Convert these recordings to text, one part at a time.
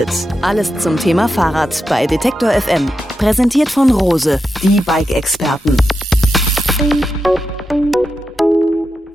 Antritt. Alles zum Thema Fahrrad bei Detektor FM. Präsentiert von Rose, die Bike-Experten.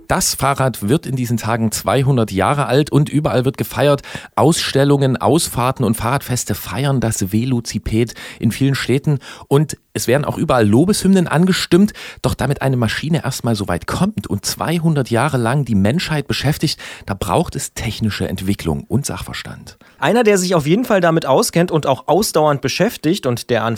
Das Fahrrad wird in diesen Tagen 200 Jahre alt und überall wird gefeiert. Ausstellungen, Ausfahrten und Fahrradfeste feiern das Velociped in vielen Städten und es werden auch überall Lobeshymnen angestimmt. Doch damit eine Maschine erstmal so weit kommt und 200 Jahre lang die Menschheit beschäftigt, da braucht es technische Entwicklung und Sachverstand. Einer, der sich auf jeden Fall damit auskennt und auch ausdauernd beschäftigt und der an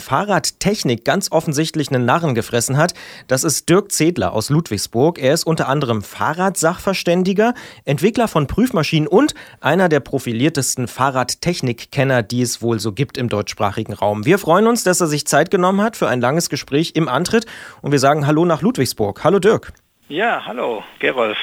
Fahrradtechnik ganz offensichtlich einen Narren gefressen hat, das ist Dirk Zedler aus Ludwigsburg. Er ist unter anderem Fahrradsachverständiger, Entwickler von Prüfmaschinen und einer der profiliertesten Fahrradtechnikkenner, die es wohl so gibt im deutschsprachigen Raum. Wir freuen uns, dass er sich Zeit genommen hat für ein langes Gespräch im Antritt und wir sagen Hallo nach Ludwigsburg. Hallo Dirk. Ja, hallo, Gerolf.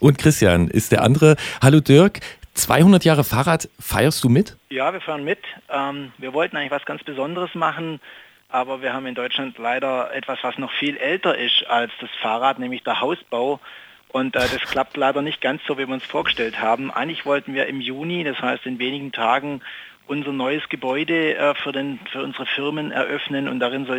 Und Christian ist der andere. Hallo Dirk. 200 Jahre Fahrrad, feierst du mit? Ja, wir fahren mit. Ähm, wir wollten eigentlich was ganz Besonderes machen, aber wir haben in Deutschland leider etwas, was noch viel älter ist als das Fahrrad, nämlich der Hausbau. Und äh, das klappt leider nicht ganz so, wie wir uns vorgestellt haben. Eigentlich wollten wir im Juni, das heißt in wenigen Tagen, unser neues Gebäude äh, für, den, für unsere Firmen eröffnen und darin soll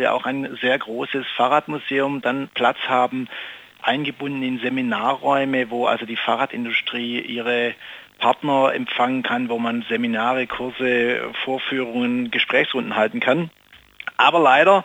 ja auch ein sehr großes Fahrradmuseum dann Platz haben, eingebunden in Seminarräume, wo also die Fahrradindustrie ihre Partner empfangen kann, wo man Seminare, Kurse, Vorführungen, Gesprächsrunden halten kann. Aber leider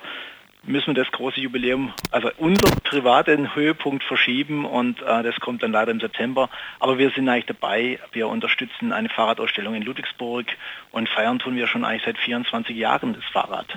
müssen wir das große Jubiläum, also unser privaten Höhepunkt verschieben und äh, das kommt dann leider im September. Aber wir sind eigentlich dabei. Wir unterstützen eine Fahrradausstellung in Ludwigsburg und feiern tun wir schon eigentlich seit 24 Jahren das Fahrrad.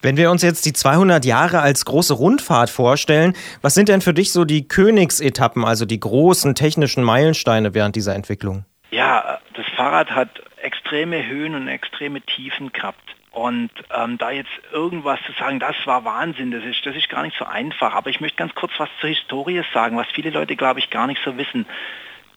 Wenn wir uns jetzt die 200 Jahre als große Rundfahrt vorstellen, was sind denn für dich so die Königsetappen, also die großen technischen Meilensteine während dieser Entwicklung? Ja, das Fahrrad hat extreme Höhen und extreme Tiefen gehabt. Und ähm, da jetzt irgendwas zu sagen, das war Wahnsinn, das ist, das ist gar nicht so einfach. Aber ich möchte ganz kurz was zur Historie sagen, was viele Leute, glaube ich, gar nicht so wissen.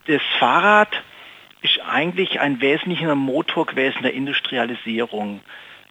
Das Fahrrad ist eigentlich ein wesentlicher Motor gewesen der Industrialisierung.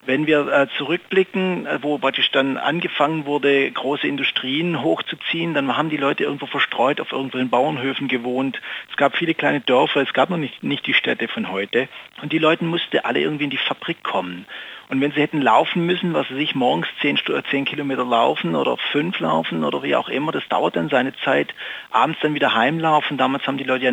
Wenn wir äh, zurückblicken, äh, wo praktisch dann angefangen wurde, große Industrien hochzuziehen, dann haben die Leute irgendwo verstreut auf irgendwelchen Bauernhöfen gewohnt. Es gab viele kleine Dörfer, es gab noch nicht, nicht die Städte von heute. Und die Leute mussten alle irgendwie in die Fabrik kommen. Und wenn sie hätten laufen müssen, was sie sich morgens zehn, zehn Kilometer laufen oder fünf laufen oder wie auch immer, das dauert dann seine Zeit. Abends dann wieder heimlaufen. Damals haben die Leute ja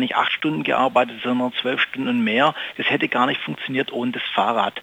nicht acht Stunden gearbeitet, sondern zwölf Stunden und mehr. Das hätte gar nicht funktioniert ohne das Fahrrad.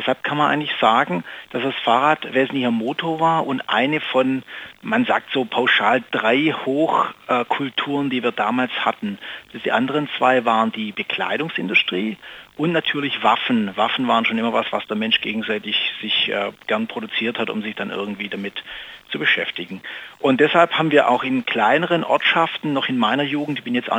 Deshalb kann man eigentlich sagen, dass das Fahrrad wesentlicher Motor war und eine von, man sagt so pauschal, drei Hochkulturen, die wir damals hatten. Die anderen zwei waren die Bekleidungsindustrie und natürlich Waffen. Waffen waren schon immer was, was der Mensch gegenseitig sich äh, gern produziert hat, um sich dann irgendwie damit zu beschäftigen. Und deshalb haben wir auch in kleineren Ortschaften, noch in meiner Jugend, ich bin jetzt auch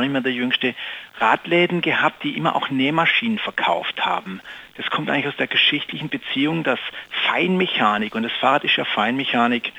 nicht mehr der Jüngste, Radläden gehabt, die immer auch Nähmaschinen verkauft haben. Das kommt eigentlich aus der geschichtlichen Beziehung, dass Feinmechanik, und das Fahrrad ist ja Feinmechanik,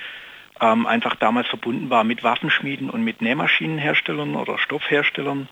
ähm, einfach damals verbunden war mit Waffenschmieden und mit Nähmaschinenherstellern oder Stoffherstellern.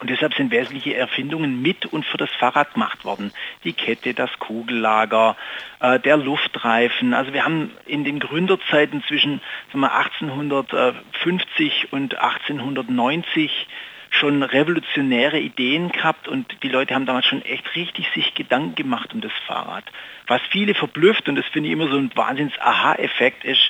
Und deshalb sind wesentliche Erfindungen mit und für das Fahrrad gemacht worden. Die Kette, das Kugellager, äh, der Luftreifen. Also wir haben in den Gründerzeiten zwischen sagen wir, 1850 und 1890 schon revolutionäre Ideen gehabt und die Leute haben damals schon echt richtig sich Gedanken gemacht um das Fahrrad. Was viele verblüfft, und das finde ich immer so ein Wahnsinns-Aha-Effekt ist,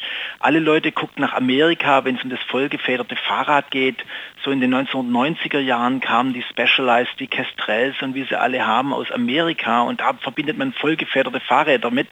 alle Leute gucken nach Amerika, wenn es um das vollgefederte Fahrrad geht. So in den 1990er Jahren kamen die Specialized, die Kestrels und wie sie alle haben aus Amerika und da verbindet man vollgefederte Fahrräder mit.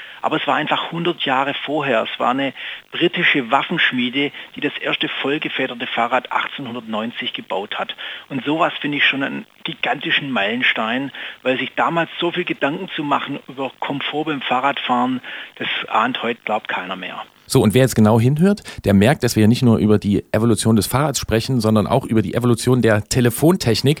Aber es war einfach 100 Jahre vorher. Es war eine britische Waffenschmiede, die das erste vollgefederte Fahrrad 1890 gebaut hat. Und sowas finde ich schon einen gigantischen Meilenstein, weil sich damals so viel Gedanken zu machen über Komfort beim Fahrradfahren, das ahnt heute, glaubt keiner mehr. So, und wer jetzt genau hinhört, der merkt, dass wir ja nicht nur über die Evolution des Fahrrads sprechen, sondern auch über die Evolution der Telefontechnik.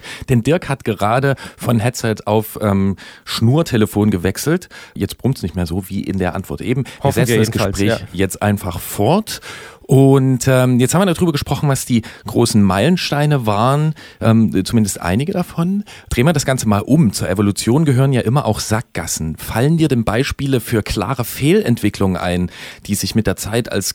Denn Dirk hat gerade von Headset auf ähm, Schnurtelefon gewechselt. Jetzt brummt es nicht mehr so wie in der Antwort eben. Wir setzen das Gespräch ja. jetzt einfach fort. Und ähm, jetzt haben wir darüber gesprochen, was die großen Meilensteine waren, ähm, zumindest einige davon. Drehen wir das Ganze mal um. Zur Evolution gehören ja immer auch Sackgassen. Fallen dir denn Beispiele für klare Fehlentwicklungen ein, die sich mit der Zeit als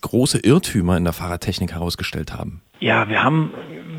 große Irrtümer in der Fahrradtechnik herausgestellt haben? Ja, wir haben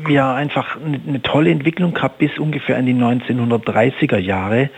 ja einfach eine, tolle Entwicklung gehabt bis ungefähr in die 1930er Jahre.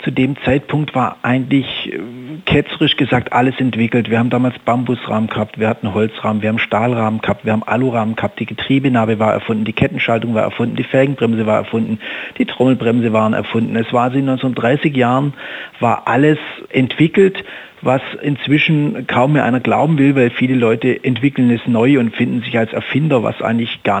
Zu dem Zeitpunkt war eigentlich äh, ketzerisch gesagt alles entwickelt. Wir haben damals Bambusrahmen gehabt, wir hatten Holzrahmen, wir haben Stahlrahmen gehabt, wir haben Alurahmen gehabt, die Getriebenabe war erfunden, die Kettenschaltung war erfunden, die Felgenbremse war erfunden, die Trommelbremse waren erfunden. Es war also in 1930 Jahren, war alles entwickelt was inzwischen kaum mehr einer glauben will, weil viele Leute entwickeln es neu und finden sich als Erfinder, was eigentlich gar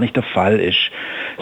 nicht der Fall ist.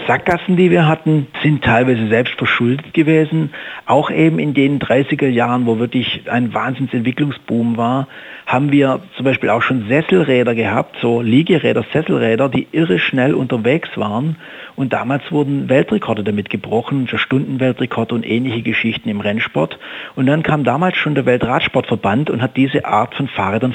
Sackgassen, die wir hatten, sind teilweise selbst verschuldet gewesen. Auch eben in den 30er Jahren, wo wirklich ein Wahnsinnsentwicklungsboom war, haben wir zum Beispiel auch schon Sesselräder gehabt, so Liegeräder, Sesselräder, die irre schnell unterwegs waren und damals wurden Weltrekorde damit gebrochen, für Stundenweltrekorde und ähnliche Geschichten im Rennsport. Und dann kam damals schon der Weltradsportverband und hat diese Art von Fahrrädern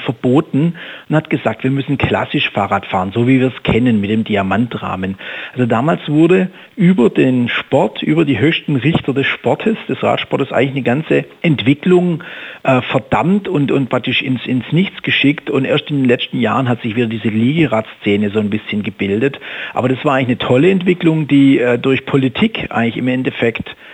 verboten und hat gesagt, wir müssen klassisch Fahrrad fahren, so wie wir es kennen mit dem Diamantrahmen. Also damals wurde über den Sport, über die höchsten Richter des Sportes, des Radsportes eigentlich eine ganze Entwicklung äh, verdammt und, und praktisch ins, ins Nichts geschickt. Und erst in den letzten Jahren hat sich wieder diese Liegeradszene so ein bisschen gebildet. Aber das war eigentlich eine tolle Entwicklung Entwicklung, die äh, durch Politik eigentlich im Endeffekt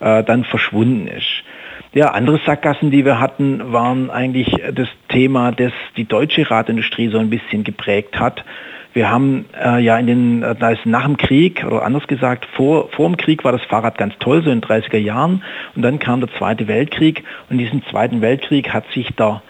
äh, dann verschwunden ist. Ja, andere Sackgassen, die wir hatten, waren eigentlich das Thema, das die deutsche Radindustrie so ein bisschen geprägt hat. Wir haben äh, ja in den, äh, da ist nach dem Krieg, oder anders gesagt, vor, vor dem Krieg war das Fahrrad ganz toll, so in den 30er Jahren. Und dann kam der Zweite Weltkrieg. Und in diesem Zweiten Weltkrieg hat sich der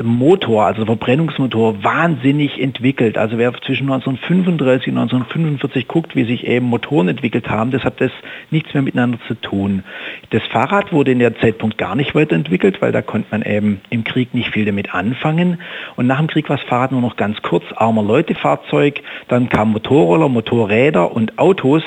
Motor, also Verbrennungsmotor, wahnsinnig entwickelt. Also wer zwischen 1935 und 1945 guckt, wie sich eben Motoren entwickelt haben, das hat das nichts mehr miteinander zu tun. Das Fahrrad wurde in der Zeitpunkt gar nicht weiterentwickelt, weil da konnte man eben im Krieg nicht viel damit anfangen. Und nach dem Krieg war das Fahrrad nur noch ganz kurz, armer Leute-Fahrzeug. Dann kamen Motorroller, Motorräder und Autos.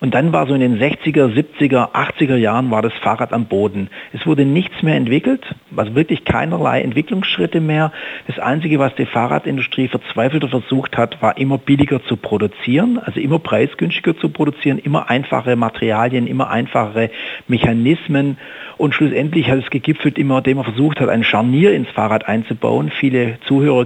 Und dann war so in den 60er, 70er, 80er Jahren war das Fahrrad am Boden. Es wurde nichts mehr entwickelt, also wirklich keinerlei Entwicklungsschritt Fortschritte mehr. Das Einzige, was die Fahrradindustrie verzweifelt versucht hat, war immer billiger zu produzieren, also immer preisgünstiger zu produzieren, immer einfache Materialien, immer einfachere Mechanismen. Und schlussendlich hat es gegipfelt immer, indem man versucht hat, ein Scharnier ins Fahrrad einzubauen. Viele Zuhörer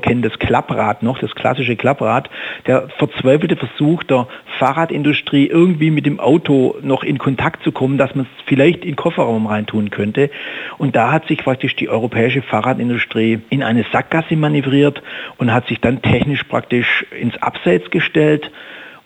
kennen das Klapprad noch, das klassische Klapprad. Der verzweifelte Versuch der Fahrradindustrie, irgendwie mit dem Auto noch in Kontakt zu kommen, dass man es vielleicht in den Kofferraum reintun könnte. Und da hat sich praktisch die europäische Fahrradindustrie in eine Sackgasse manövriert und hat sich dann technisch praktisch ins Abseits gestellt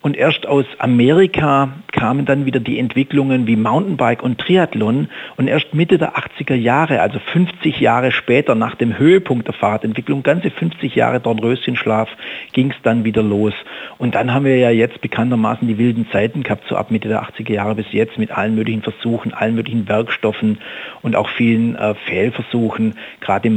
und erst aus Amerika kamen dann wieder die Entwicklungen wie Mountainbike und Triathlon. Und erst Mitte der 80er Jahre, also 50 Jahre später nach dem Höhepunkt der Fahrradentwicklung, ganze 50 Jahre Dornröschenschlaf, ging es dann wieder los. Und dann haben wir ja jetzt bekanntermaßen die wilden Zeiten gehabt, so ab Mitte der 80er Jahre bis jetzt mit allen möglichen Versuchen, allen möglichen Werkstoffen und auch vielen äh, Fehlversuchen, gerade im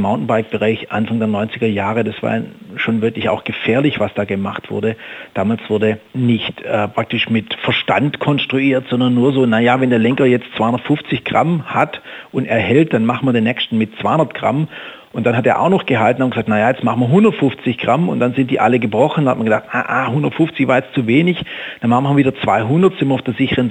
Mountainbike-Bereich Anfang der 90er Jahre. Das war schon wirklich auch gefährlich, was da gemacht wurde. Damals wurde nicht nicht äh, praktisch mit Verstand konstruiert, sondern nur so, naja, wenn der Lenker jetzt 250 Gramm hat und er hält, dann machen wir den nächsten mit 200 Gramm und dann hat er auch noch gehalten und gesagt, naja, jetzt machen wir 150 Gramm und dann sind die alle gebrochen. Da hat man gedacht, ah, ah 150 war jetzt zu wenig. Dann machen wir wieder 200, sind wir auf der sicheren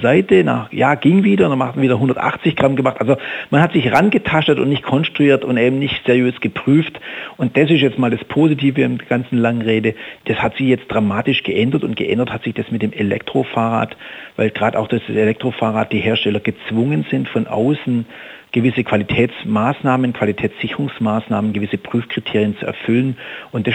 Seite. Na, ja, ging wieder, dann machen wir wieder 180 Gramm gemacht. Also man hat sich rangetastet und nicht konstruiert und eben nicht seriös geprüft. Und das ist jetzt mal das Positive im ganzen langen Rede. Das hat sich jetzt dramatisch geändert und geändert hat sich das mit dem Elektrofahrrad, weil gerade auch das Elektrofahrrad die Hersteller gezwungen sind, von außen gewisse Qualitätsmaßnahmen, Qualitätssicherungsmaßnahmen, gewisse Prüfkriterien zu erfüllen. Und das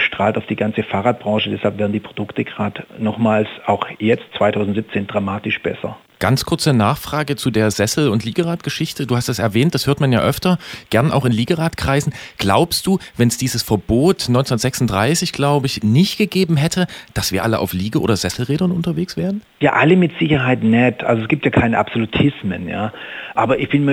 strahlt auf die ganze Fahrradbranche. Deshalb werden die Produkte gerade nochmals auch jetzt 2017 dramatisch besser. Ganz kurze Nachfrage zu der Sessel- und Liegeradgeschichte. Du hast es erwähnt, das hört man ja öfter, gern auch in Liegeradkreisen. Glaubst du, wenn es dieses Verbot 1936, glaube ich, nicht gegeben hätte, dass wir alle auf Liege- oder Sesselrädern unterwegs wären? Ja, alle mit Sicherheit nicht. Also es gibt ja keine Absolutismen, ja. Aber ich bin mir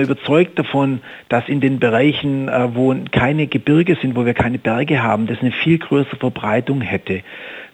überzeugt davon, dass in den Bereichen, äh, wo keine Gebirge sind, wo wir keine Berge haben, das eine viel größere Verbreitung hätte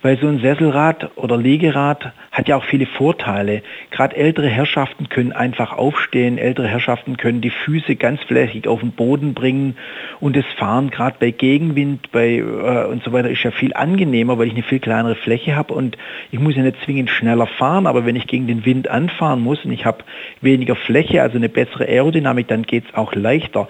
weil so ein Sesselrad oder Liegerad hat ja auch viele Vorteile. Gerade ältere Herrschaften können einfach aufstehen, ältere Herrschaften können die Füße ganz flächig auf den Boden bringen und das Fahren gerade bei Gegenwind bei, äh, und so weiter ist ja viel angenehmer, weil ich eine viel kleinere Fläche habe und ich muss ja nicht zwingend schneller fahren, aber wenn ich gegen den Wind anfahren muss und ich habe weniger Fläche, also eine bessere Aerodynamik, dann geht es auch leichter.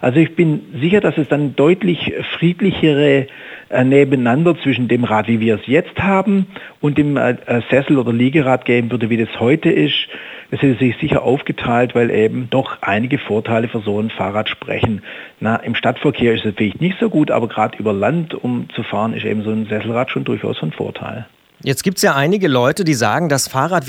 Also ich bin sicher, dass es dann deutlich friedlichere äh, nebeneinander zwischen dem Rad, wie wir es jetzt haben, und dem äh, äh Sessel- oder Liegerad geben würde, wie das heute ist, das hätte sich sicher aufgeteilt, weil eben doch einige Vorteile für so ein Fahrrad sprechen. Na, Im Stadtverkehr ist es vielleicht nicht so gut, aber gerade über Land, um zu fahren, ist eben so ein Sesselrad schon durchaus ein Vorteil. Jetzt gibt es ja einige Leute, die sagen, das Fahrrad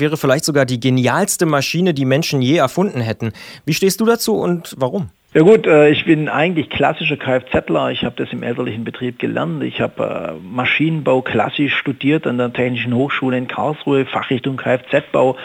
wäre vielleicht sogar die genialste Maschine, die Menschen je erfunden hätten. Wie stehst du dazu und warum? Ja gut, äh, ich bin eigentlich klassischer Kfzler. Ich habe das im elterlichen Betrieb gelernt. Ich habe äh, Maschinenbau klassisch studiert an der Technischen Hochschule in Karlsruhe, Fachrichtung Kfz-Bau.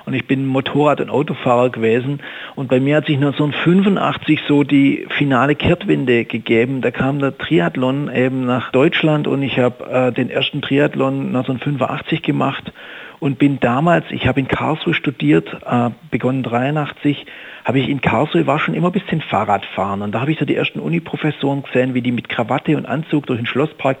Und ich bin Motorrad- und Autofahrer gewesen. Und bei mir hat sich 1985 so die finale Kehrtwende gegeben. Da kam der Triathlon eben nach Deutschland und ich habe äh, den ersten Triathlon 1985 gemacht und bin damals, ich habe in Karlsruhe studiert, äh, begonnen 83, habe ich in Karlsruhe war schon immer ein bisschen Fahrradfahren. Und da habe ich so die ersten Uni-Professoren gesehen, wie die mit Krawatte und Anzug durch den Schlosspark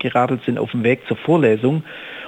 geradelt sind auf dem Weg zur Vorlesung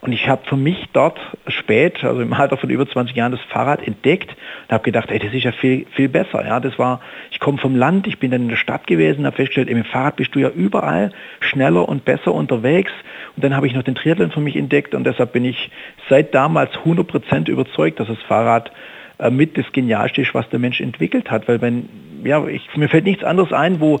und ich habe für mich dort spät, also im Alter von über 20 Jahren, das Fahrrad entdeckt und habe gedacht, ey, das ist ja viel, viel besser. Ja, das war, ich komme vom Land, ich bin dann in der Stadt gewesen, habe festgestellt, mit dem Fahrrad bist du ja überall schneller und besser unterwegs. Und dann habe ich noch den Triathlon für mich entdeckt und deshalb bin ich seit damals 100% überzeugt, dass das Fahrrad äh, mit das Genialste ist, was der Mensch entwickelt hat. Weil wenn, ja, ich, mir fällt nichts anderes ein, wo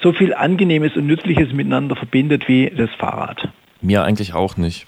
so viel Angenehmes und Nützliches miteinander verbindet wie das Fahrrad. Mir eigentlich auch nicht.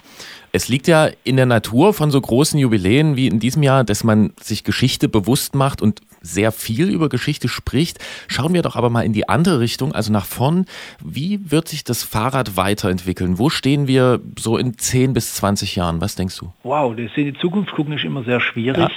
Es liegt ja in der Natur von so großen Jubiläen wie in diesem Jahr, dass man sich Geschichte bewusst macht und sehr viel über Geschichte spricht. Schauen wir doch aber mal in die andere Richtung, also nach vorn. Wie wird sich das Fahrrad weiterentwickeln? Wo stehen wir so in 10 bis 20 Jahren? Was denkst du? Wow, das in die Zukunft gucken ist immer sehr schwierig.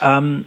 Ja. Ähm,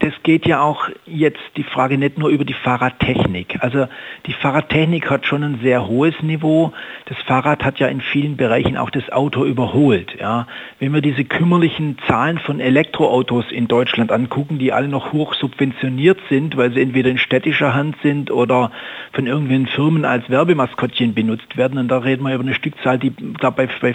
das geht ja auch jetzt die Frage nicht nur über die Fahrradtechnik. Also die Fahrradtechnik hat schon ein sehr hohes Niveau. Das Fahrrad hat ja in vielen Bereichen auch das Auto überholt. Ja. Wenn wir diese kümmerlichen Zahlen von Elektroautos in Deutschland angucken, die alle noch hoch subventioniert sind, weil sie entweder in städtischer Hand sind oder von irgendwelchen Firmen als Werbemaskottchen benutzt werden, und da reden wir über eine Stückzahl, die glaube bei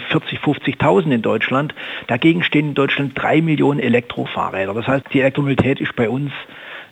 40, 50.000 in Deutschland. Dagegen stehen in Deutschland drei Millionen Elektrofahrräder. Das heißt, die Elektromobilität ist bei uns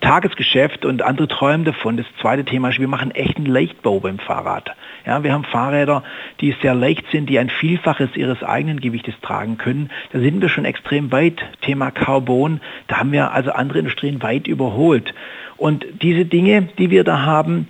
Tagesgeschäft und andere träumen davon. Das zweite Thema ist, wir machen echten Leichtbau beim Fahrrad. Ja, wir haben Fahrräder, die sehr leicht sind, die ein Vielfaches ihres eigenen Gewichtes tragen können. Da sind wir schon extrem weit. Thema Carbon, da haben wir also andere Industrien weit überholt. Und diese Dinge, die wir da haben,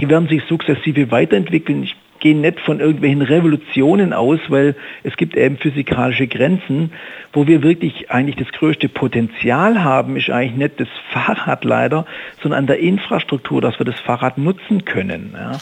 die werden sich sukzessive weiterentwickeln. Ich gehen nicht von irgendwelchen Revolutionen aus, weil es gibt eben physikalische Grenzen. Wo wir wirklich eigentlich das größte Potenzial haben, ist eigentlich nicht das Fahrrad leider, sondern an der Infrastruktur, dass wir das Fahrrad nutzen können. Ja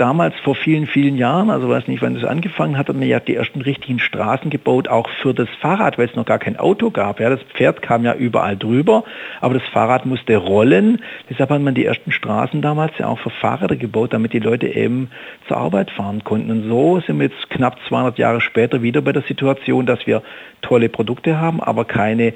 damals vor vielen, vielen Jahren, also weiß nicht, wann das angefangen hat, hat man ja die ersten richtigen Straßen gebaut, auch für das Fahrrad, weil es noch gar kein Auto gab. Ja, das Pferd kam ja überall drüber, aber das Fahrrad musste rollen. Deshalb hat man die ersten Straßen damals ja auch für Fahrräder gebaut, damit die Leute eben zur Arbeit fahren konnten. Und so sind wir jetzt knapp 200 Jahre später wieder bei der Situation, dass wir tolle Produkte haben, aber keine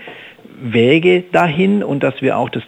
Wege dahin und dass wir auch das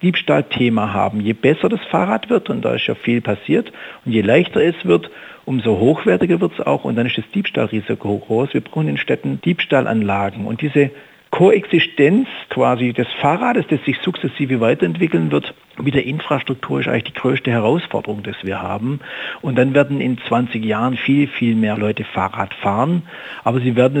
Diebstahlthema haben. Je besser das Fahrrad wird, und da ist ja viel passiert, und je leichter es wird, umso hochwertiger wird es auch und dann ist das Diebstahlrisiko groß. Wir brauchen in Städten Diebstahlanlagen und diese Koexistenz quasi des Fahrrades, das sich sukzessive weiterentwickeln wird, mit der Infrastruktur ist eigentlich die größte Herausforderung, das wir haben. Und dann werden in 20 Jahren viel, viel mehr Leute Fahrrad fahren. Aber sie werden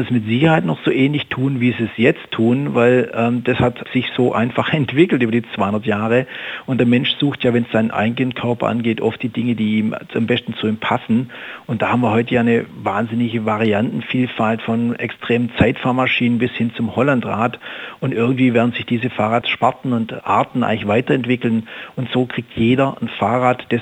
es mit Sicherheit noch so ähnlich tun, wie sie es jetzt tun, weil ähm, das hat sich so einfach entwickelt über die 200 Jahre. Und der Mensch sucht ja, wenn es seinen eigenen Körper angeht, oft die Dinge, die ihm am besten zu ihm passen. Und da haben wir heute ja eine wahnsinnige Variantenvielfalt von extremen Zeitfahrmaschinen bis hin zum Hollandrad. Und irgendwie werden sich diese Fahrradsparten und Arten eigentlich weiterentwickeln. Und so kriegt jeder ein Fahrrad, das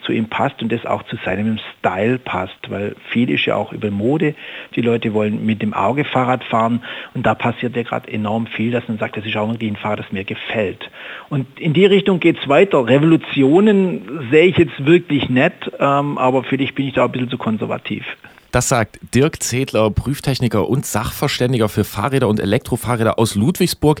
zu ihm passt und das auch zu seinem Style passt. Weil viel ist ja auch über Mode. Die Leute wollen mit dem Auge Fahrrad fahren und da passiert ja gerade enorm viel, dass man sagt, das ist auch irgendwie ein Fahrrad, das mir gefällt. Und in die Richtung geht es weiter. Revolutionen sehe ich jetzt wirklich nett, ähm, aber für dich bin ich da ein bisschen zu konservativ. Das sagt Dirk Zedler, Prüftechniker und Sachverständiger für Fahrräder und Elektrofahrräder aus Ludwigsburg.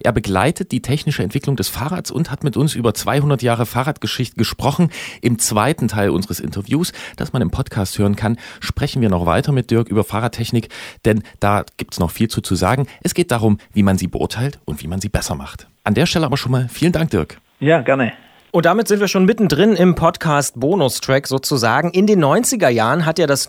Er begleitet die technische Entwicklung des Fahrrads und hat mit uns über 200 Jahre Fahrradgeschichte gesprochen. Im zweiten Teil unseres Interviews, das man im Podcast hören kann, sprechen wir noch weiter mit Dirk über Fahrradtechnik, denn da gibt es noch viel zu, zu sagen. Es geht darum, wie man sie beurteilt und wie man sie besser macht. An der Stelle aber schon mal vielen Dank, Dirk. Ja, gerne. Und damit sind wir schon mittendrin im Podcast Bonustrack sozusagen. In den 90er Jahren hat ja das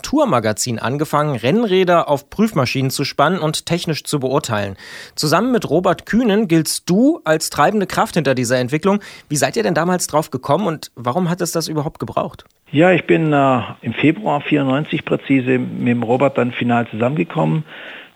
Tourmagazin angefangen, Rennräder auf Prüfmaschinen zu spannen und technisch zu beurteilen. Zusammen mit Robert Kühnen giltst du als treibende Kraft hinter dieser Entwicklung. Wie seid ihr denn damals drauf gekommen und warum hat es das überhaupt gebraucht? Ja, ich bin äh, im Februar 94 präzise mit dem Robert dann final zusammengekommen.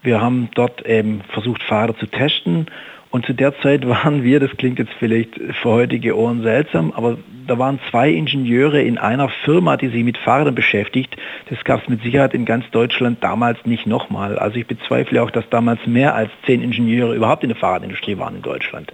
Wir haben dort eben versucht, Fahrräder zu testen und zu der Zeit waren wir, das klingt jetzt vielleicht für heutige Ohren seltsam, aber da waren zwei Ingenieure in einer Firma, die sich mit Fahrrädern beschäftigt. Das gab es mit Sicherheit in ganz Deutschland damals nicht nochmal. Also ich bezweifle auch, dass damals mehr als zehn Ingenieure überhaupt in der Fahrradindustrie waren in Deutschland.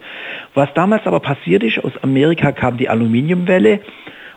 Was damals aber passiert ist, aus Amerika kam die Aluminiumwelle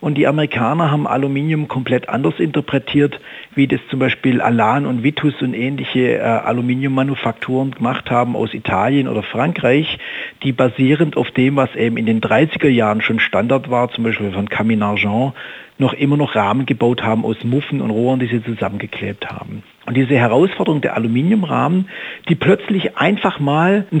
und die Amerikaner haben Aluminium komplett anders interpretiert, wie das zum Beispiel Alan und Vitus und ähnliche äh, Aluminiummanufakturen gemacht haben aus Italien oder Frankreich, die basierend auf dem, was eben in den 30er Jahren schon Standard war, zum Beispiel von Camin Argent, noch immer noch Rahmen gebaut haben aus Muffen und Rohren, die sie zusammengeklebt haben. Und diese Herausforderung der Aluminiumrahmen, die plötzlich einfach mal ein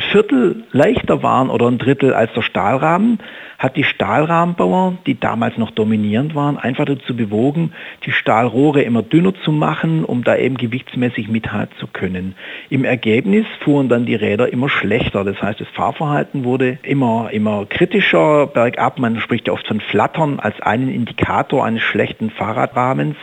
Viertel leichter waren oder ein Drittel als der Stahlrahmen, hat die Stahlrahmenbauer, die damals noch dominierend waren, einfach dazu bewogen, die Stahlrohre immer dünner zu machen, um da eben gewichtsmäßig mithalten zu können. Im Ergebnis fuhren dann die Räder immer schlechter. Das heißt, das Fahrverhalten wurde immer, immer kritischer bergab. Man spricht ja oft von Flattern als einen Indikator eines schlechten Fahrradrahmens.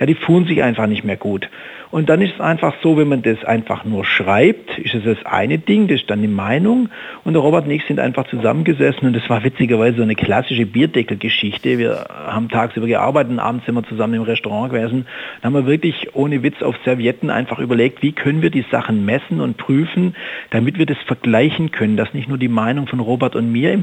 Ja, die fuhren sich einfach nicht mehr gut. Und dann ist es einfach so, wenn man das einfach nur schreibt, ist es das eine Ding, das ist dann die Meinung. Und der Robert und ich sind einfach zusammengesessen und das war witzigerweise so eine klassische Bierdeckelgeschichte. Wir haben tagsüber gearbeitet abends sind wir zusammen im Restaurant gewesen. Dann haben wir wirklich ohne Witz auf Servietten einfach überlegt, wie können wir die Sachen messen und prüfen, damit wir das vergleichen können, dass nicht nur die Meinung von Robert und mir im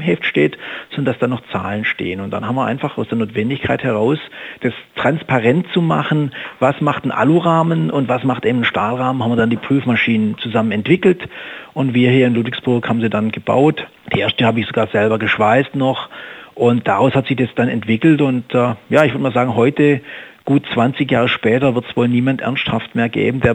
Heft steht, sondern dass da noch Zahlen stehen. Und dann haben wir einfach aus der Notwendigkeit heraus, das transparent zu machen, was macht ein Alurahmen und was macht eben ein Stahlrahmen, haben wir dann die Prüfmaschinen zusammen entwickelt und wir hier in Ludwigsburg haben sie dann gebaut. Die erste habe ich sogar selber geschweißt noch und daraus hat sich das dann entwickelt und äh, ja, ich würde mal sagen, heute, gut 20 Jahre später, wird es wohl niemand ernsthaft mehr geben, der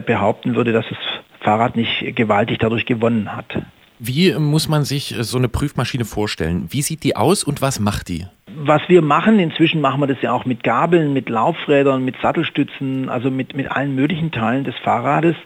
behaupten würde, dass das Fahrrad nicht gewaltig dadurch gewonnen hat. Wie muss man sich so eine Prüfmaschine vorstellen? Wie sieht die aus und was macht die? Was wir machen, inzwischen machen wir das ja auch mit Gabeln, mit Laufrädern, mit Sattelstützen, also mit, mit allen möglichen Teilen des Fahrrades.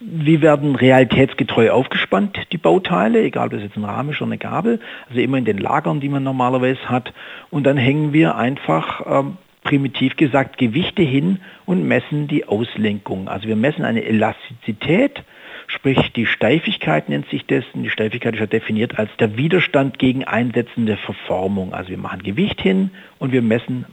Wir werden realitätsgetreu aufgespannt, die Bauteile, egal ob das jetzt ein Rahmen ist oder eine Gabel, also immer in den Lagern, die man normalerweise hat. Und dann hängen wir einfach ähm, primitiv gesagt Gewichte hin und messen die Auslenkung. Also wir messen eine Elastizität, Sprich, die Steifigkeit nennt sich. Und die Steifigkeit ist ja definiert als der Widerstand gegen einsetzende Verformung. Also wir machen Gewicht hin und wir messen,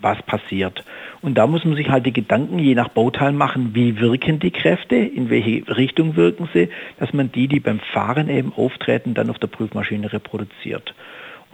was passiert. Und da muss man sich halt die Gedanken je nach Bauteil machen, wie wirken die Kräfte, in welche Richtung wirken sie, dass man die, die beim Fahren eben auftreten, dann auf der Prüfmaschine reproduziert.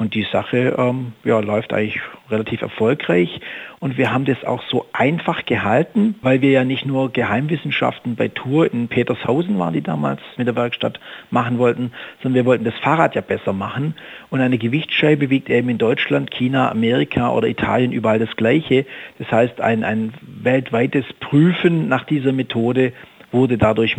Und die Sache ähm, ja, läuft eigentlich relativ erfolgreich. Und wir haben das auch so einfach gehalten, weil wir ja nicht nur Geheimwissenschaften bei Tour in Petershausen waren, die damals mit der Werkstatt machen wollten, sondern wir wollten das Fahrrad ja besser machen. Und eine Gewichtsscheibe wiegt eben in Deutschland, China, Amerika oder Italien überall das Gleiche. Das heißt, ein, ein weltweites Prüfen nach dieser Methode wurde dadurch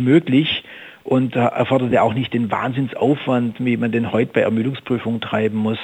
möglich und erfordert ja auch nicht den Wahnsinnsaufwand, wie man den heute bei Ermüdungsprüfungen treiben muss.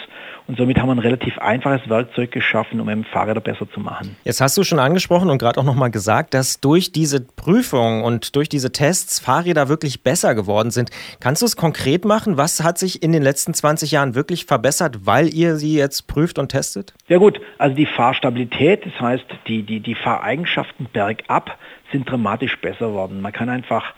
Und somit haben wir ein relativ einfaches Werkzeug geschaffen, um eben Fahrräder besser zu machen. Jetzt hast du schon angesprochen und gerade auch nochmal gesagt, dass durch diese Prüfung und durch diese Tests Fahrräder wirklich besser geworden sind. Kannst du es konkret machen? Was hat sich in den letzten 20 Jahren wirklich verbessert, weil ihr sie jetzt prüft und testet? Ja gut, also die Fahrstabilität, das heißt die, die, die Fahreigenschaften bergab sind dramatisch besser worden. Man kann einfach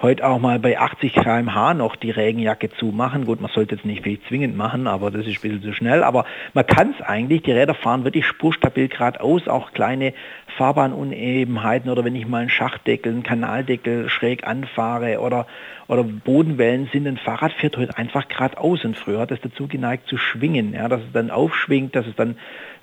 heute auch mal bei 80 km/h noch die Regenjacke zumachen. Gut, man sollte jetzt nicht viel zwingend machen, aber das ist ein bisschen zu schnell. Aber man kann es eigentlich, die Räder fahren wirklich spurstabil geradeaus, auch kleine Fahrbahnunebenheiten oder wenn ich mal einen Schachtdeckel, einen Kanaldeckel schräg anfahre oder, oder Bodenwellen sind, ein Fahrrad fährt heute einfach geradeaus und früher hat es dazu geneigt zu schwingen, ja, dass es dann aufschwingt, dass es dann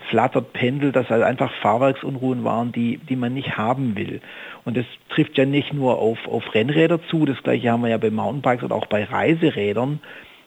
flattert, pendelt, dass halt einfach Fahrwerksunruhen waren, die, die man nicht haben will. Und das trifft ja nicht nur auf, auf Rennräder zu, das gleiche haben wir ja bei Mountainbikes oder auch bei Reiserädern,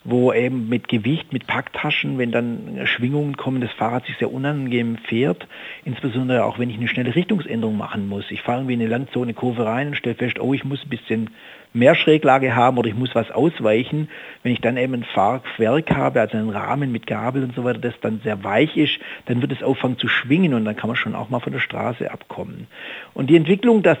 wo eben mit Gewicht, mit Packtaschen, wenn dann Schwingungen kommen, das Fahrrad sich sehr unangenehm fährt, insbesondere auch wenn ich eine schnelle Richtungsänderung machen muss. Ich fahre irgendwie in eine Landzone Kurve rein und stelle fest, oh, ich muss ein bisschen mehr Schräglage haben oder ich muss was ausweichen. Wenn ich dann eben ein Fahrwerk habe, also einen Rahmen mit Gabel und so weiter, das dann sehr weich ist, dann wird es auffangen zu schwingen und dann kann man schon auch mal von der Straße abkommen. Und die Entwicklung, dass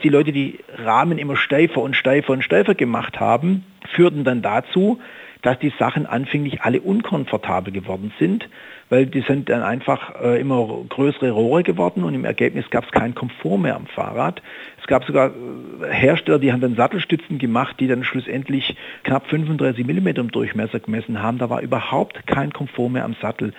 die Leute die Rahmen immer steifer und steifer und steifer gemacht haben, führten dann dazu, dass die Sachen anfänglich alle unkomfortabel geworden sind, weil die sind dann einfach äh, immer größere Rohre geworden und im Ergebnis gab es keinen Komfort mehr am Fahrrad. Es gab sogar äh, Hersteller, die haben dann Sattelstützen gemacht, die dann schlussendlich knapp 35 mm im Durchmesser gemessen haben. Da war überhaupt kein Komfort mehr am Sattel.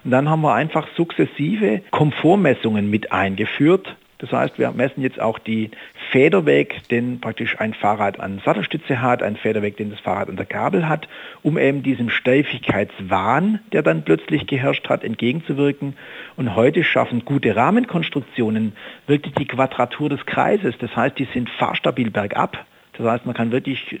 Und dann haben wir einfach sukzessive Komfortmessungen mit eingeführt das heißt, wir messen jetzt auch die Federweg, den praktisch ein Fahrrad an Sattelstütze hat, ein Federweg, den das Fahrrad an der Gabel hat, um eben diesem Steifigkeitswahn, der dann plötzlich geherrscht hat, entgegenzuwirken. Und heute schaffen gute Rahmenkonstruktionen wirklich die Quadratur des Kreises. Das heißt, die sind fahrstabil bergab. Das heißt, man kann wirklich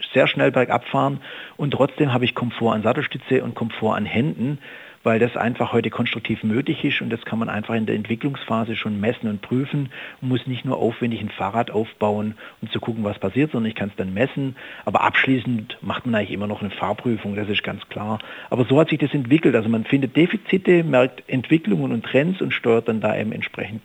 sehr schnell bergab fahren und trotzdem habe ich Komfort an Sattelstütze und Komfort an Händen weil das einfach heute konstruktiv möglich ist und das kann man einfach in der Entwicklungsphase schon messen und prüfen und muss nicht nur aufwendig ein Fahrrad aufbauen und zu gucken, was passiert, sondern ich kann es dann messen. Aber abschließend macht man eigentlich immer noch eine Fahrprüfung, das ist ganz klar. Aber so hat sich das entwickelt. Also man findet Defizite, merkt Entwicklungen und Trends und steuert dann da eben entsprechend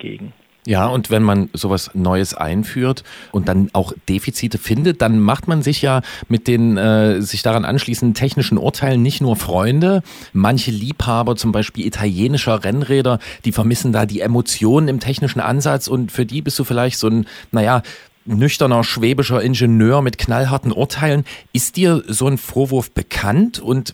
gegen. Ja, und wenn man sowas Neues einführt und dann auch Defizite findet, dann macht man sich ja mit den äh, sich daran anschließenden technischen Urteilen nicht nur Freunde. Manche Liebhaber, zum Beispiel italienischer Rennräder, die vermissen da die Emotionen im technischen Ansatz und für die bist du vielleicht so ein, naja, nüchterner schwäbischer Ingenieur mit knallharten Urteilen. Ist dir so ein Vorwurf bekannt und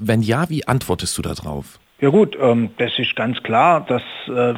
wenn ja, wie antwortest du darauf? Ja gut, ähm, das ist ganz klar, dass äh,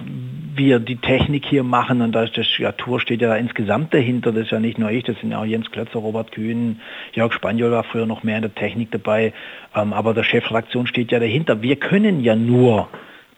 wir die Technik hier machen und da ist das ja, Tour steht ja da insgesamt dahinter, das ist ja nicht nur ich, das sind ja auch Jens Klötzer, Robert Kühn, Jörg Spaniol war früher noch mehr in der Technik dabei, ähm, aber der Chefredaktion steht ja dahinter. Wir können ja nur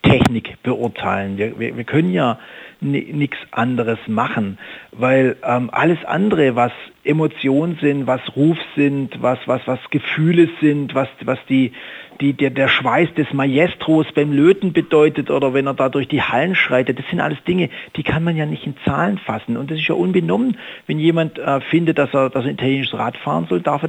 Technik beurteilen. Wir, wir, wir können ja nichts anderes machen, weil ähm, alles andere, was Emotionen sind, was Ruf sind, was, was, was Gefühle sind, was, was die, die, der, der Schweiß des Maestros beim Löten bedeutet oder wenn er da durch die Hallen schreitet, das sind alles Dinge, die kann man ja nicht in Zahlen fassen. Und das ist ja unbenommen, wenn jemand äh, findet, dass er, dass er italienisches Rad fahren soll, darf er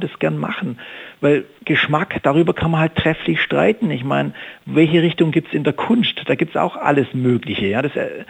das gern machen. Weil Geschmack, darüber kann man halt trefflich streiten. Ich meine, welche Richtung gibt es in der Kunst? Da gibt es auch alles Mögliche. Ja? Das äh,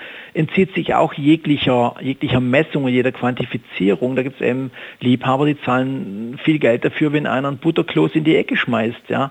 entzieht sich auch jeglicher, jeglicher Messung und jeder Quantifizierung. Da gibt es eben Liebhaber, die zahlen viel Geld dafür, wenn einer ein Butterkloß in die Ecke schmeißt. Ja?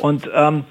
Und ähm,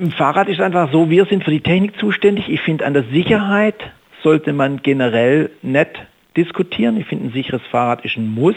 ein Fahrrad ist einfach so, wir sind für die Technik zuständig. Ich finde, an der Sicherheit sollte man generell nicht diskutieren. Ich finde, ein sicheres Fahrrad ist ein Muss.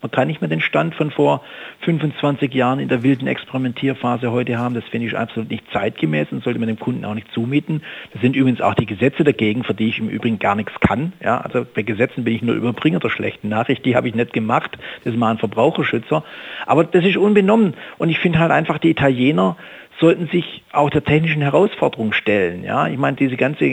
Man kann nicht mehr den Stand von vor 25 Jahren in der wilden Experimentierphase heute haben. Das finde ich absolut nicht zeitgemäß und sollte man dem Kunden auch nicht zumieten. Das sind übrigens auch die Gesetze dagegen, für die ich im Übrigen gar nichts kann. Ja, also bei Gesetzen bin ich nur Überbringer der schlechten Nachricht. Die habe ich nicht gemacht. Das ist mal ein Verbraucherschützer. Aber das ist unbenommen. Und ich finde halt einfach, die Italiener sollten sich auch der technischen Herausforderung stellen. Ja, ich meine, diese ganze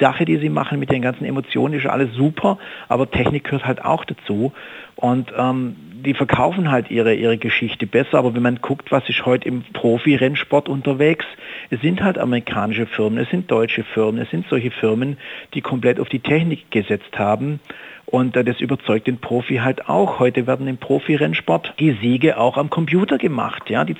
Sache, die sie machen mit den ganzen Emotionen, ist alles super, aber Technik gehört halt auch dazu. Und ähm, die verkaufen halt ihre, ihre Geschichte besser, aber wenn man guckt, was ist heute im Profi-Rennsport unterwegs, es sind halt amerikanische Firmen, es sind deutsche Firmen, es sind solche Firmen, die komplett auf die Technik gesetzt haben. Und äh, das überzeugt den Profi halt auch. Heute werden im Profi-Rennsport die Siege auch am Computer gemacht. Ja, die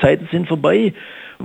Zeiten sind vorbei,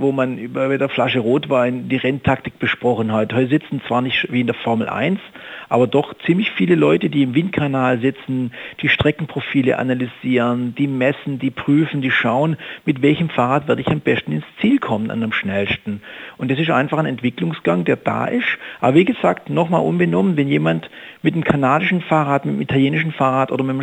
wo man über mit der Flasche Rotwein die Renntaktik besprochen hat. Heute sitzen zwar nicht wie in der Formel 1, aber doch ziemlich viele Leute, die im Windkanal sitzen, die Streckenprofile analysieren, die messen, die prüfen, die schauen, mit welchem Fahrrad werde ich am besten ins Ziel kommen, an am schnellsten. Und das ist einfach ein Entwicklungsgang, der da ist. Aber wie gesagt, nochmal unbenommen, wenn jemand mit einem kanadischen Fahrrad, mit einem italienischen Fahrrad oder mit einem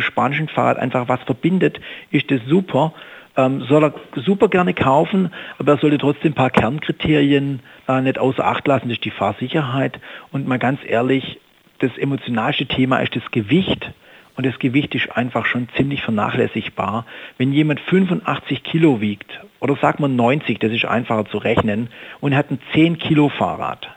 spanischen Fahrrad einfach was verbindet, ist das super ähm, soll er super gerne kaufen, aber er sollte trotzdem ein paar Kernkriterien äh, nicht außer Acht lassen, das ist die Fahrsicherheit. Und mal ganz ehrlich, das emotionalste Thema ist das Gewicht. Und das Gewicht ist einfach schon ziemlich vernachlässigbar. Wenn jemand 85 Kilo wiegt, oder sagt man 90, das ist einfacher zu rechnen, und hat ein 10 Kilo Fahrrad,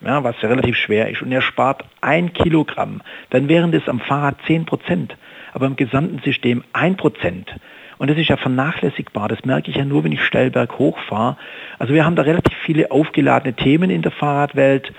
ja, was ja relativ schwer ist, und er spart ein Kilogramm, dann wären das am Fahrrad 10 Prozent, aber im gesamten System 1 Prozent. Und das ist ja vernachlässigbar. Das merke ich ja nur, wenn ich steil berghoch fahre. Also wir haben da relativ viele aufgeladene Themen in der Fahrradwelt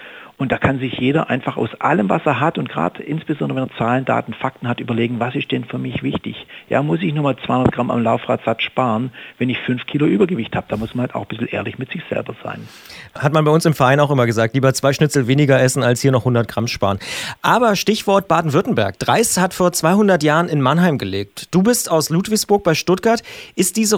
Und da kann sich jeder einfach aus allem, was er hat und gerade insbesondere wenn er Zahlen, Daten, Fakten hat, überlegen, was ist denn für mich wichtig? Ja, muss ich nur mal 200 Gramm am Laufradsatz sparen, wenn ich 5 Kilo Übergewicht habe? Da muss man halt auch ein bisschen ehrlich mit sich selber sein. Hat man bei uns im Verein auch immer gesagt, lieber zwei Schnitzel weniger essen, als hier noch 100 Gramm sparen. Aber Stichwort Baden-Württemberg. Dreis hat vor 200 Jahren in Mannheim gelebt. Du bist aus Ludwigsburg bei Stuttgart. Ist diese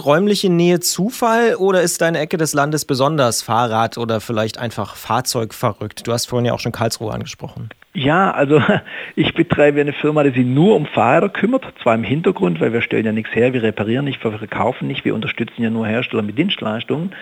räumliche Nähe Zufall oder ist deine Ecke des Landes besonders Fahrrad oder vielleicht einfach Fahrzeug verrückt? Du hast vorhin ja auch schon Karlsruhe angesprochen. Ja, also ich betreibe eine Firma, die sich nur um Fahrräder kümmert, zwar im Hintergrund, weil wir stellen ja nichts her, wir reparieren nicht, wir verkaufen nicht, wir unterstützen ja nur Hersteller mit Dienstleistungen.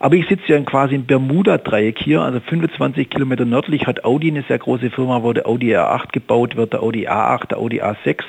Aber ich sitze ja quasi im Bermuda-Dreieck hier, also 25 Kilometer nördlich hat Audi eine sehr große Firma, wo der Audi R8 gebaut wird, der Audi A8, der Audi A6.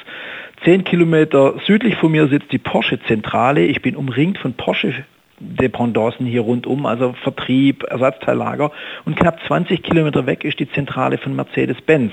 Zehn Kilometer südlich von mir sitzt die Porsche-Zentrale. Ich bin umringt von Porsche Dependancen hier rundum, also Vertrieb, Ersatzteillager. Und knapp 20 Kilometer weg ist die Zentrale von Mercedes-Benz.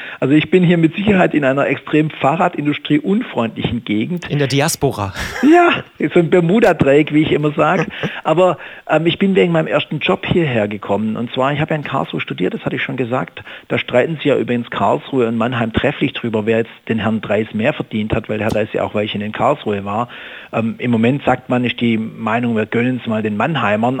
Also ich bin hier mit Sicherheit in einer extrem Fahrradindustrie unfreundlichen Gegend. In der Diaspora. Ja, so ein Bermuda-Dreieck, wie ich immer sage. Aber ähm, ich bin wegen meinem ersten Job hierher gekommen. Und zwar, ich habe ja in Karlsruhe studiert, das hatte ich schon gesagt. Da streiten sie ja übrigens Karlsruhe und Mannheim trefflich drüber, wer jetzt den Herrn Dreis mehr verdient hat, weil der Herr Dreis ja auch Weichen in Karlsruhe war. Ähm, Im Moment sagt man, ist die Meinung, wir gönnen es mal den Mannheimern,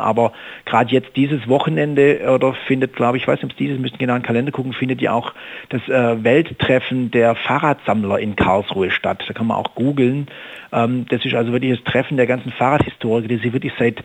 aber gerade jetzt dieses Wochenende oder findet, glaube ich, weiß nicht, ob es dieses, müssen genau in den Kalender gucken, findet ja auch das äh, Welttreffen der Fahrradsammler in Karlsruhe statt. Da kann man auch googeln. Ähm, das ist also wirklich das Treffen der ganzen Fahrradhistoriker, die sich wirklich seit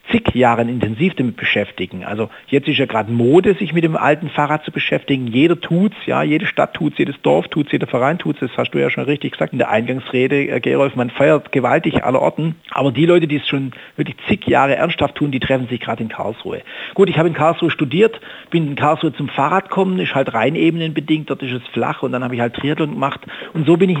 zig Jahren intensiv damit beschäftigen. Also jetzt ist ja gerade Mode, sich mit dem alten Fahrrad zu beschäftigen. Jeder tut's, ja, jede Stadt tut's, jedes Dorf tut's, jeder Verein tut's. Das hast du ja schon richtig gesagt in der Eingangsrede, äh, Gerolf. Man feiert gewaltig aller Orten. Aber die Leute, die es schon wirklich zig Jahre ernsthaft tun, die treffen sich gerade in Karlsruhe. Gut, ich habe in Karlsruhe studiert, bin in Karlsruhe zum Fahrrad gekommen, ist halt rein ebenenbedingt, dort ist es flach und dann habe ich halt Triathlon gemacht. Und so bin ich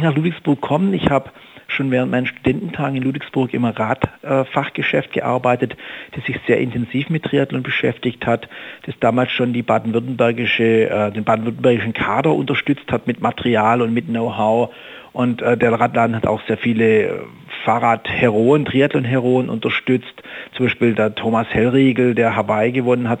nach Ludwigsburg gekommen. Ich habe schon während meinen Studententagen in Ludwigsburg im Radfachgeschäft gearbeitet, das sich sehr intensiv mit Triathlon beschäftigt hat, das damals schon die baden-württembergische, äh, den baden-württembergischen Kader unterstützt hat mit Material und mit Know-how. Und äh, der Radladen hat auch sehr viele äh, Fahrradheroen, Triathlon-Heroen unterstützt. Zum Beispiel der Thomas Hellriegel, der Hawaii gewonnen hat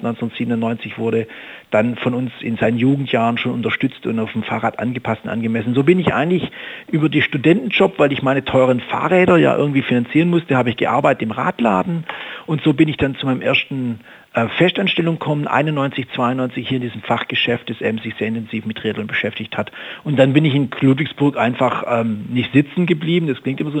1997, wurde dann von uns in seinen Jugendjahren schon unterstützt und auf dem Fahrrad angepasst und angemessen. So bin ich eigentlich über die Studentenjob, weil ich meine teuren Fahrräder ja irgendwie finanzieren musste, habe ich gearbeitet im Radladen und so bin ich dann zu meinem ersten äh, Festanstellung kommen, 91, 92 hier in diesem Fachgeschäft, das eben sich sehr intensiv mit Rädern beschäftigt hat. Und dann bin ich in Ludwigsburg einfach ähm, nicht sitzen geblieben, das klingt immer so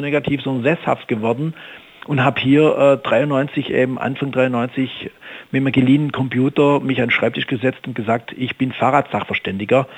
negativ, sondern sesshaft geworden und habe hier äh, 93 eben Anfang 93 mit einem geliehenen Computer mich an den Schreibtisch gesetzt und gesagt, ich bin Fahrradsachverständiger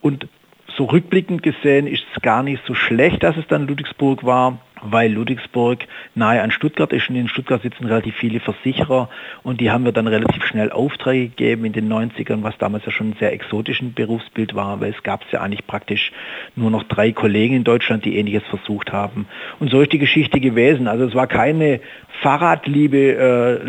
und so rückblickend gesehen ist es gar nicht so schlecht, dass es dann Ludwigsburg war weil Ludwigsburg nahe an Stuttgart ist und in Stuttgart sitzen relativ viele Versicherer und die haben wir dann relativ schnell Aufträge gegeben in den 90ern, was damals ja schon ein sehr exotischen Berufsbild war, weil es gab ja eigentlich praktisch nur noch drei Kollegen in Deutschland, die ähnliches versucht haben. Und so ist die Geschichte gewesen. Also es war keine Fahrradliebe äh,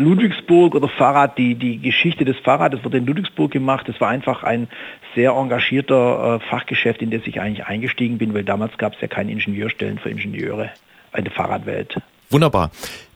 Ludwigsburg oder Fahrrad, die, die Geschichte des Fahrrades wurde in Ludwigsburg gemacht. Es war einfach ein sehr engagierter äh, Fachgeschäft, in das ich eigentlich eingestiegen bin, weil damals gab es ja keine Ingenieurstellen für Ingenieure eine Fahrradwelt. Wunderbar.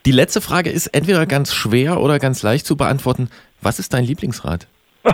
Die letzte Frage ist entweder ganz schwer oder ganz leicht zu beantworten. Was ist dein Lieblingsrad?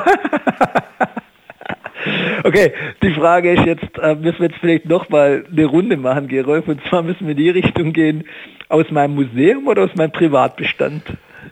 okay, die Frage ist jetzt, äh, müssen wir jetzt vielleicht nochmal eine Runde machen, Gerolf, und zwar müssen wir in die Richtung gehen, aus meinem Museum oder aus meinem Privatbestand?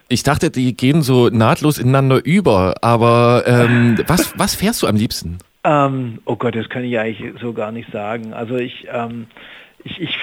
Ich dachte, die gehen so nahtlos ineinander über, aber ähm, was, was fährst du am liebsten? Ähm, oh Gott, das kann ich eigentlich so gar nicht sagen. Also ich, ähm, ich, ich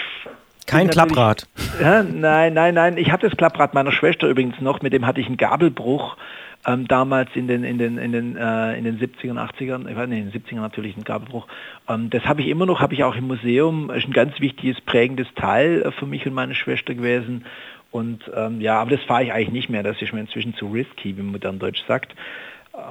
kein Klapprad. Ja, nein, nein, nein. Ich habe das Klapprad meiner Schwester übrigens noch, mit dem hatte ich einen Gabelbruch. Ähm, damals in den, in den, in den, äh, in den 70ern, 80ern, ich weiß nicht, in den 70ern natürlich ein Gabelbruch. Ähm, das habe ich immer noch, habe ich auch im Museum, ist ein ganz wichtiges, prägendes Teil äh, für mich und meine Schwester gewesen. Und ähm, ja, aber das fahre ich eigentlich nicht mehr, das ist mir inzwischen zu risky, wie man modern Deutsch sagt.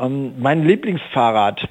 Ähm, mein Lieblingsfahrrad,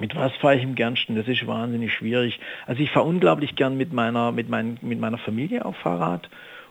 mit was fahre ich im gernsten? Das ist wahnsinnig schwierig. Also ich fahre unglaublich gern mit meiner, mit, mein, mit meiner Familie auf Fahrrad.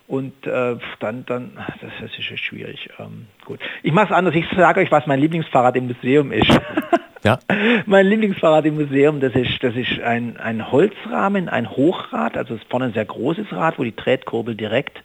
Und äh, dann, dann, das, das ist schwierig. Ähm, gut. Ich mache es anders. Ich sage euch, was mein Lieblingsfahrrad im Museum ist. Ja. mein Lieblingsfahrrad im Museum, das ist, das ist ein, ein Holzrahmen, ein Hochrad, also es ist vorne ein sehr großes Rad, wo die Tretkurbel direkt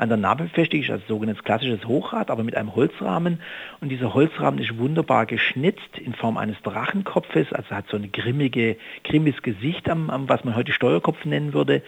an der Nabe befestigt also sogenanntes klassisches Hochrad, aber mit einem Holzrahmen. Und dieser Holzrahmen ist wunderbar geschnitzt in Form eines Drachenkopfes, also hat so ein grimmige, grimmiges Gesicht am, am was man heute Steuerkopf nennen würde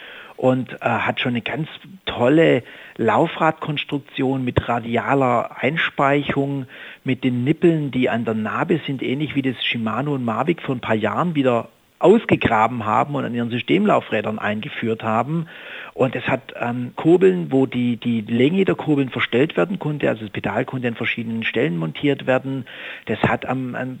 und äh, hat schon eine ganz tolle Laufradkonstruktion mit radialer Einspeichung, mit den Nippeln, die an der Nabe sind, ähnlich wie das Shimano und Mavic vor ein paar Jahren wieder ausgegraben haben und an ihren Systemlaufrädern eingeführt haben. Und es hat ähm, Kurbeln, wo die, die Länge der Kurbeln verstellt werden konnte, also das Pedal konnte an verschiedenen Stellen montiert werden. Das hat am, an,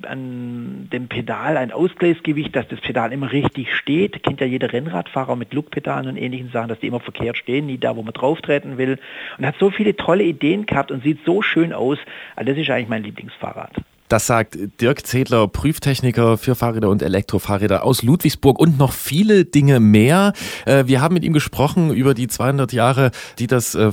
an dem Pedal ein Ausgleichsgewicht, dass das Pedal immer richtig steht. Kennt ja jeder Rennradfahrer mit Lookpedalen und ähnlichen Sachen, dass die immer verkehrt stehen, nie da, wo man drauf treten will. Und hat so viele tolle Ideen gehabt und sieht so schön aus. Also das ist eigentlich mein Lieblingsfahrrad. Das sagt Dirk Zedler, Prüftechniker für Fahrräder und Elektrofahrräder aus Ludwigsburg und noch viele Dinge mehr. Äh, wir haben mit ihm gesprochen über die 200 Jahre, die das äh,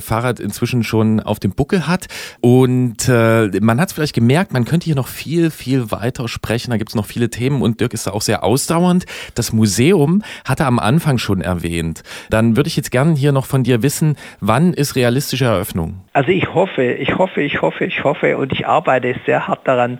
Fahrrad inzwischen schon auf dem Buckel hat. Und äh, man hat es vielleicht gemerkt, man könnte hier noch viel, viel weiter sprechen. Da gibt es noch viele Themen und Dirk ist da auch sehr ausdauernd. Das Museum hat er am Anfang schon erwähnt. Dann würde ich jetzt gerne hier noch von dir wissen, wann ist realistische Eröffnung? Also ich hoffe, ich hoffe, ich hoffe, ich hoffe und ich arbeite sehr hart daran,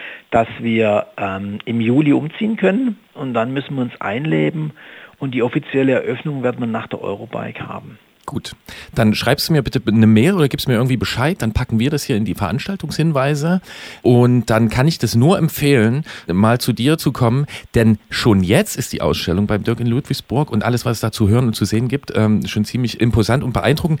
dass wir ähm, im Juli umziehen können und dann müssen wir uns einleben und die offizielle Eröffnung werden wir nach der Eurobike haben. Gut, dann schreibst du mir bitte eine Mail oder gibst mir irgendwie Bescheid, dann packen wir das hier in die Veranstaltungshinweise und dann kann ich das nur empfehlen, mal zu dir zu kommen, denn schon jetzt ist die Ausstellung beim Dirk in Ludwigsburg und alles, was es da zu hören und zu sehen gibt, ähm, schon ziemlich imposant und beeindruckend.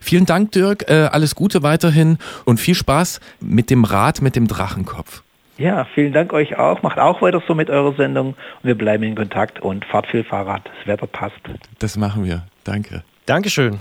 Vielen Dank, Dirk, äh, alles Gute weiterhin und viel Spaß mit dem Rad mit dem Drachenkopf. Ja, vielen Dank euch auch. Macht auch weiter so mit eurer Sendung und wir bleiben in Kontakt und fahrt viel Fahrrad. Das Wetter passt. Das machen wir. Danke. Dankeschön.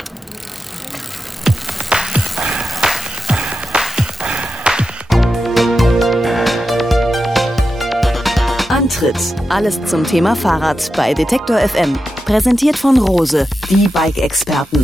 Antritt. Alles zum Thema Fahrrad bei Detektor FM. Präsentiert von Rose, die Bike-Experten.